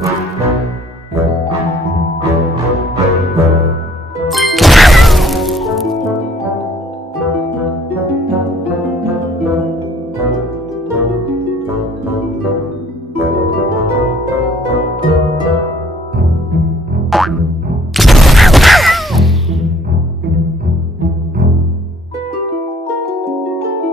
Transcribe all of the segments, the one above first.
Música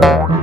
Bye.